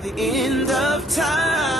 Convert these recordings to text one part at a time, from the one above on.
the end of time.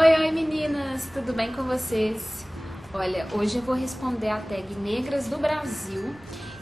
Oi, oi meninas, tudo bem com vocês? Olha, hoje eu vou responder a tag Negras do Brasil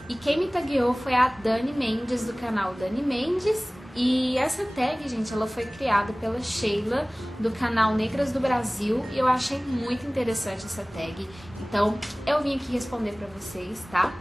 e quem me tagueou foi a Dani Mendes do canal Dani Mendes e essa tag, gente, ela foi criada pela Sheila do canal Negras do Brasil e eu achei muito interessante essa tag. Então, eu vim aqui responder pra vocês, tá?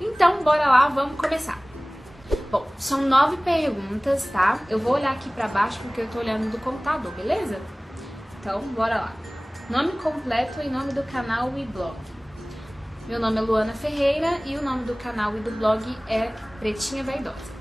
Então, bora lá, vamos começar. Bom, são nove perguntas, tá? Eu vou olhar aqui pra baixo porque eu tô olhando do computador, beleza? Então, bora lá. Nome completo e nome do canal e blog. Meu nome é Luana Ferreira e o nome do canal e do blog é Pretinha Vaidosa.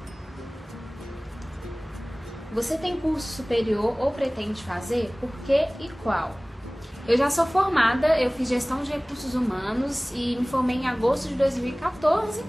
Você tem curso superior ou pretende fazer? Por que e qual? Eu já sou formada, eu fiz gestão de recursos humanos e me formei em agosto de 2014.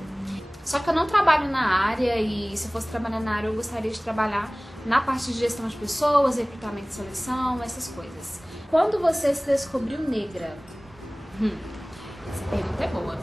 Só que eu não trabalho na área e se eu fosse trabalhar na área eu gostaria de trabalhar na parte de gestão de pessoas, recrutamento e seleção, essas coisas. Quando você se descobriu negra? Hum, essa pergunta é boa.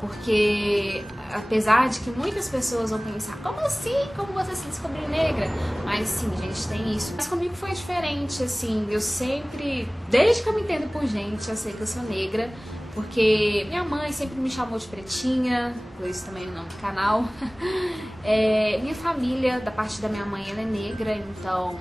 Porque apesar de que muitas pessoas vão pensar, como assim? Como você se descobriu negra? Mas sim, gente, tem isso. Mas comigo foi diferente, assim, eu sempre, desde que eu me entendo por gente, eu sei que eu sou negra, porque minha mãe sempre me chamou de pretinha, por isso também o nome do canal. É, minha família, da parte da minha mãe, ela é negra, então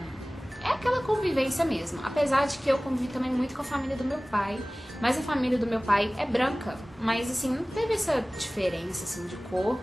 é aquela convivência mesmo. Apesar de que eu convivi também muito com a família do meu pai, mas a família do meu pai é branca. Mas assim, não teve essa diferença assim de cor.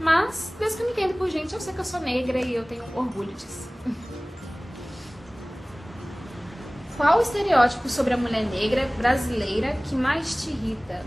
Mas, desde que eu me entendo por gente, eu sei que eu sou negra e eu tenho orgulho disso. Qual o estereótipo sobre a mulher negra brasileira que mais te irrita?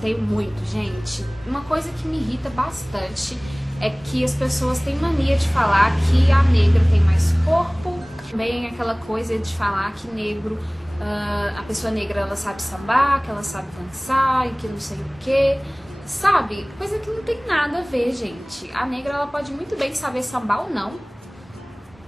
Tem muito, gente. Uma coisa que me irrita bastante é que as pessoas têm mania de falar que a negra tem mais corpo, também aquela coisa de falar que negro, uh, a pessoa negra ela sabe sambar, que ela sabe dançar e que não sei o que. Sabe? Coisa que não tem nada a ver, gente. A negra ela pode muito bem saber sambar ou não.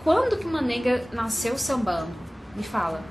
Quando que uma negra nasceu sambando? Me fala.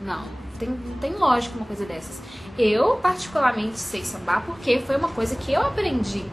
Não, tem, não tem lógica uma coisa dessas. Eu, particularmente, sei sambar porque foi uma coisa que eu aprendi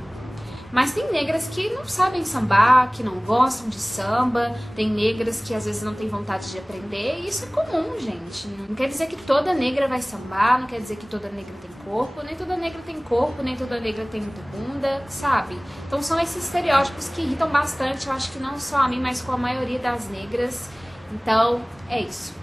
mas tem negras que não sabem sambar, que não gostam de samba, tem negras que às vezes não têm vontade de aprender, e isso é comum, gente. Não quer dizer que toda negra vai sambar, não quer dizer que toda negra tem corpo, nem toda negra tem corpo, nem toda negra tem bunda, sabe? Então são esses estereótipos que irritam bastante, eu acho que não só a mim, mas com a maioria das negras. Então, é isso.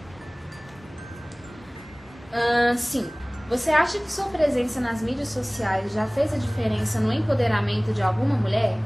Sim, você acha que sua presença nas mídias sociais já fez a diferença no empoderamento de alguma mulher?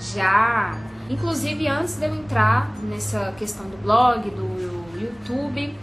Já. Inclusive, antes de eu entrar nessa questão do blog, do YouTube,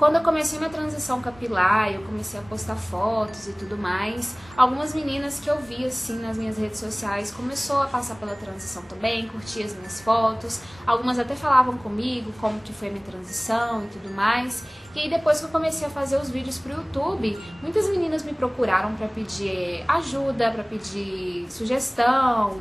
quando eu comecei minha transição capilar, eu comecei a postar fotos e tudo mais, algumas meninas que eu vi assim nas minhas redes sociais começou a passar pela transição também, curtir as minhas fotos, algumas até falavam comigo como que foi minha transição e tudo mais. E aí depois que eu comecei a fazer os vídeos pro YouTube, muitas meninas me procuraram para pedir ajuda, para pedir sugestão,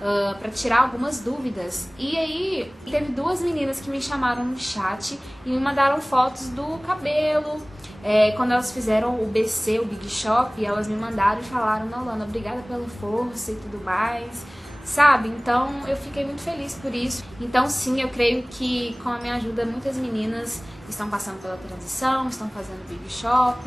uh, para tirar algumas dúvidas. E aí teve duas meninas que me chamaram no chat e me mandaram fotos do cabelo. É, quando elas fizeram o BC, o Big Shop, elas me mandaram e falaram, Nolana, obrigada pela força e tudo mais. Sabe? Então eu fiquei muito feliz por isso. Então sim, eu creio que com a minha ajuda muitas meninas estão passando pela transição, estão fazendo Big Shop,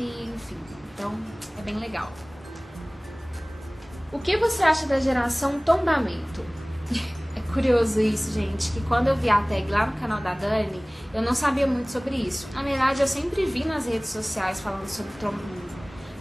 enfim. Então é bem legal. O que você acha da geração tombamento? é curioso isso, gente, que quando eu vi a tag lá no canal da Dani, eu não sabia muito sobre isso. Na verdade, eu sempre vi nas redes sociais falando sobre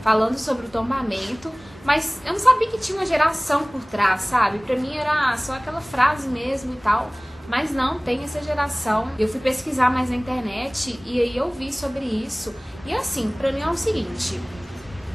falando sobre o tombamento, mas eu não sabia que tinha uma geração por trás, sabe? Pra mim era só aquela frase mesmo e tal. Mas não, tem essa geração. Eu fui pesquisar mais na internet e aí eu vi sobre isso. E assim, pra mim é o seguinte: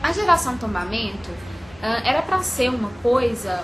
a geração tombamento era para ser uma coisa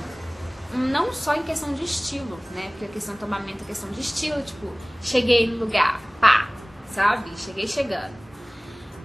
não só em questão de estilo, né? Porque a questão de tomamento é questão de estilo, tipo, cheguei no lugar, pá, sabe? Cheguei chegando.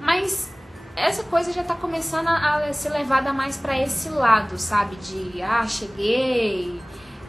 Mas essa coisa já tá começando a ser levada mais para esse lado, sabe? De, ah, cheguei,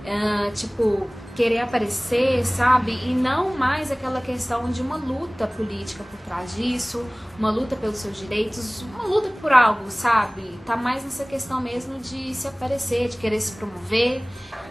uh, tipo, querer aparecer, sabe? E não mais aquela questão de uma luta política por trás disso, uma luta pelos seus direitos, uma luta por algo, sabe? Tá mais nessa questão mesmo de se aparecer, de querer se promover,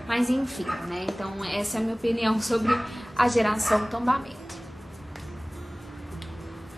mas enfim, né? Então essa é a minha opinião sobre a geração tombamento.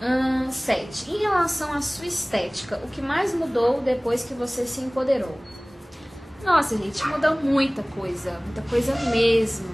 Hum, 7. Em relação à sua estética, o que mais mudou depois que você se empoderou? Nossa, gente, mudou muita coisa, muita coisa mesmo.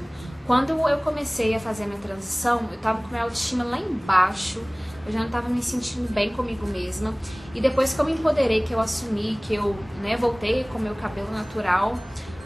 Quando eu comecei a fazer a minha transição, eu tava com minha autoestima lá embaixo, eu já não tava me sentindo bem comigo mesma. E depois que eu me empoderei, que eu assumi, que eu né, voltei com meu cabelo natural,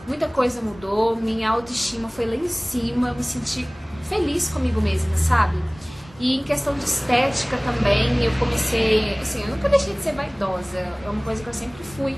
muita coisa mudou, minha autoestima foi lá em cima, eu me senti feliz comigo mesma, sabe? E em questão de estética também, eu comecei, assim, eu nunca deixei de ser vaidosa, é uma coisa que eu sempre fui.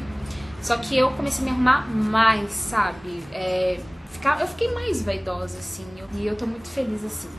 Só que eu comecei a me arrumar mais, sabe? É, ficar, eu fiquei mais vaidosa, assim, e eu tô muito feliz assim.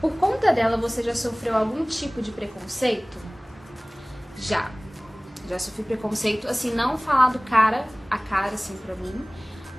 Por conta dela, você já sofreu algum tipo de preconceito? Já. Já sofri preconceito, assim, não falar do cara a cara, assim, pra mim.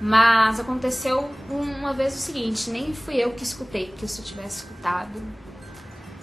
Mas aconteceu uma vez o seguinte, nem fui eu que escutei, porque se eu tivesse escutado.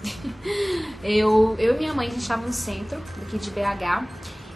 eu, eu e minha mãe, a gente estava no centro, daqui de BH,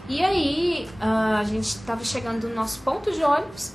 e aí uh, a gente tava chegando no nosso ponto de ônibus.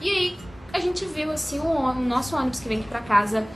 E aí a gente viu assim o, o nosso ônibus que vem aqui pra casa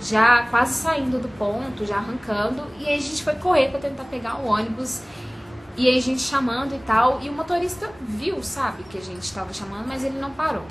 já quase saindo do ponto, já arrancando. E aí a gente foi correr para tentar pegar o ônibus. E aí a gente chamando e tal. E o motorista viu, sabe, que a gente estava chamando, mas ele não parou.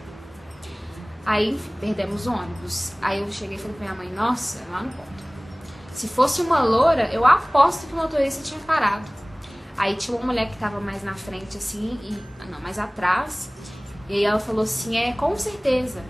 Aí enfim, perdemos o ônibus. Aí eu cheguei e falei pra minha mãe, nossa, lá no ponto. Se fosse uma loura, eu aposto que o motorista tinha parado. Aí tinha uma mulher que tava mais na frente, assim, e. Não, mais atrás. E aí ela falou assim: é, com certeza.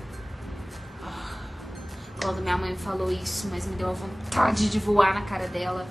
Quando minha mãe falou isso, mas me deu a vontade de voar na cara dela.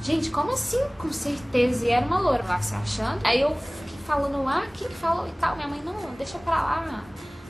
Gente, como assim? Com certeza. E era uma loura lá se achando. Aí eu fiquei falando, ah, quem que falou e tal? Minha mãe, não, deixa pra lá.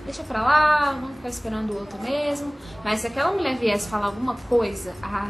Deixa pra lá, vamos ficar esperando o outro mesmo. Mas se aquela mulher viesse falar alguma coisa, ah,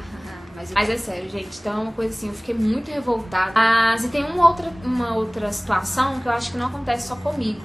mas, mas é sério, gente. Então é uma coisa assim, eu fiquei muito revoltada. Mas e tem uma outra, uma outra situação que eu acho que não acontece só comigo.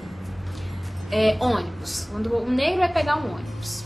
É ônibus. Quando o negro vai pegar um ônibus.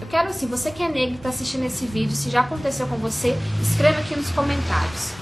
Eu quero assim, você que é negro e tá assistindo esse vídeo, se já aconteceu com você, escreva aqui nos comentários.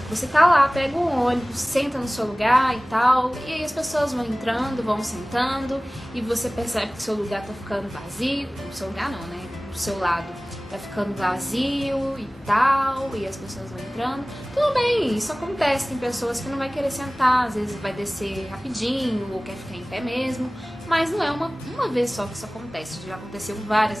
Você tá lá, pega um ônibus, senta no seu lugar e tal, e aí as pessoas vão entrando, vão sentando, e você percebe que seu lugar tá ficando vazio. O seu lugar não, né? Do seu lado vai ficando vazio e tal, e as pessoas vão entrando. Tudo bem, isso acontece. Tem pessoas que não vai querer sentar, às vezes vai descer rapidinho ou quer ficar em pé mesmo, mas não é uma, uma vez só que isso acontece, já aconteceu várias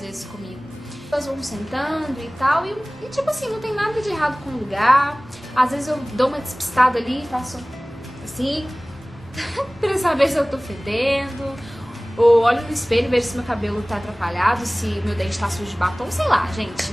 vezes comigo. As pessoas vão sentando e tal, e, e tipo assim, não tem nada de errado com o lugar. Às vezes eu dou uma despistada ali faço assim, pra saber se eu tô fedendo ou olho no espelho, vejo se meu cabelo tá atrapalhado, se meu dente tá sujo de batom, sei lá, gente.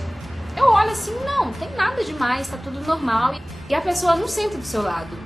Eu olho assim, não, tem nada demais, tá tudo normal. E a pessoa não senta do seu lado.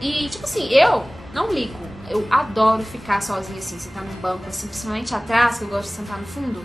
E, tipo assim, eu não ligo. Eu adoro ficar sozinha assim, sentar num banco, assim, principalmente atrás, que eu gosto de sentar no fundo.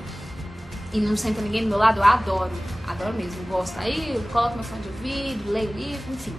E não senta ninguém do meu lado, eu adoro. Adoro mesmo, gosto. Aí eu coloco meu fone de ouvido, leio livro, enfim.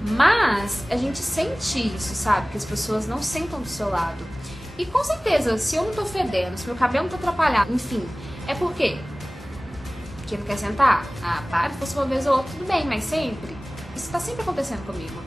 Mas a gente sente isso, sabe? Que as pessoas não sentam do seu lado. E com certeza, se eu não tô fedendo, se meu cabelo não tá atrapalhado, enfim, é por quê? Porque não quer sentar? Ah, para, se fosse uma vez ou outra, tudo bem, mas sempre. Isso tá sempre acontecendo comigo.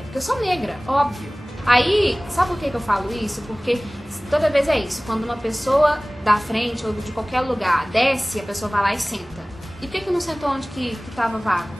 É porque eu sou negra, óbvio. Aí, sabe por que, que eu falo isso? Porque toda vez é isso. Quando uma pessoa da frente ou de qualquer lugar desce, a pessoa vai lá e senta. E por que, que não sentou onde que, que tava vago?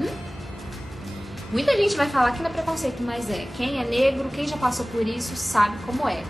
Hum? Muita gente vai falar que não é preconceito, mas é. Quem é negro, quem já passou por isso, sabe como é.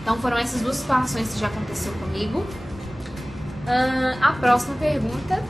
Então foram essas duas situações que já aconteceu comigo. Uh, a próxima pergunta: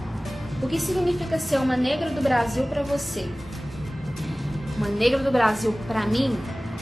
O que significa ser uma negra do Brasil para você? Uma negra do Brasil para mim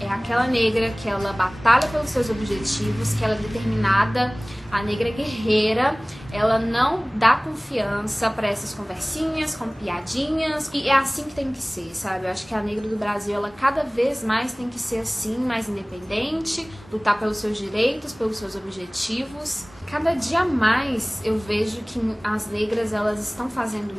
é aquela negra que ela batalha pelos seus objetivos, que ela é determinada, a negra guerreira, ela não dá confiança para essas conversinhas, com piadinhas, e é assim que tem que ser, sabe? Eu acho que a negra do Brasil, ela cada vez mais tem que ser assim, mais independente, lutar pelos seus direitos, pelos seus objetivos. Cada dia mais eu vejo que as negras, elas estão fazendo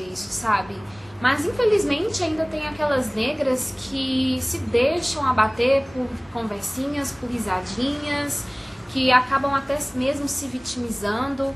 isso, sabe? Mas infelizmente ainda tem aquelas negras que se deixam abater por conversinhas, por risadinhas que acabam até mesmo se vitimizando.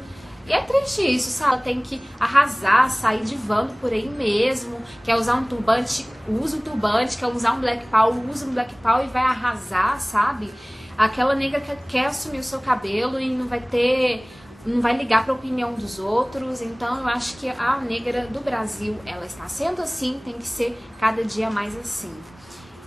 E é triste isso, sabe? Ela tem que arrasar, sair de vando por aí mesmo. Quer usar um turbante, usa o turbante. Quer usar um black power, usa um black power e vai arrasar, sabe? Aquela negra que quer assumir o seu cabelo e não vai ter não vai ligar para a opinião dos outros. Então eu acho que a negra do Brasil, ela está sendo assim, tem que ser cada dia mais assim.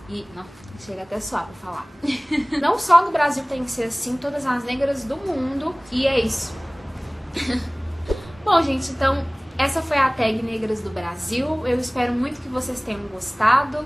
E não, chega até suave falar. não só no Brasil tem que ser assim, todas as negras do mundo. E é isso. Bom, gente, então essa foi a tag Negras do Brasil. Eu espero muito que vocês tenham gostado.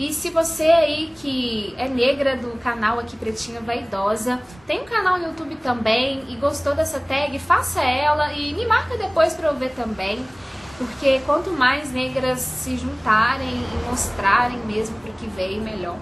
E se você aí que é negra do canal aqui Pretinha Vaidosa, tem um canal no YouTube também e gostou dessa tag, faça ela e me marca depois para eu ver também. Porque quanto mais negras se juntarem e mostrarem mesmo pro que veio, melhor.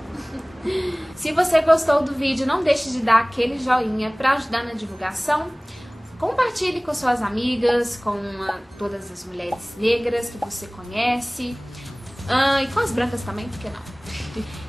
se você gostou do vídeo, não deixe de dar aquele joinha para ajudar na divulgação. Compartilhe com suas amigas, com todas as mulheres negras que você conhece. Ah, e com as brancas também, por que não?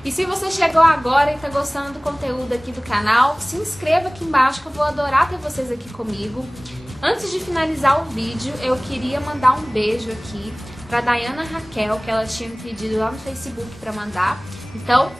E se você chegou agora e está gostando do conteúdo aqui do canal, se inscreva aqui embaixo que eu vou adorar ter vocês aqui comigo. Antes de finalizar o vídeo, eu queria mandar um beijo aqui para Dayana Raquel, que ela tinha me pedido lá no Facebook para mandar. Então,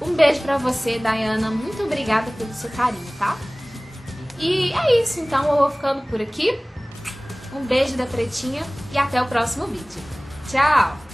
um beijo para você, Dayana. Muito obrigada pelo seu carinho, tá? E é isso, então eu vou ficando por aqui. Um beijo da Pretinha e até o próximo vídeo. Tchau!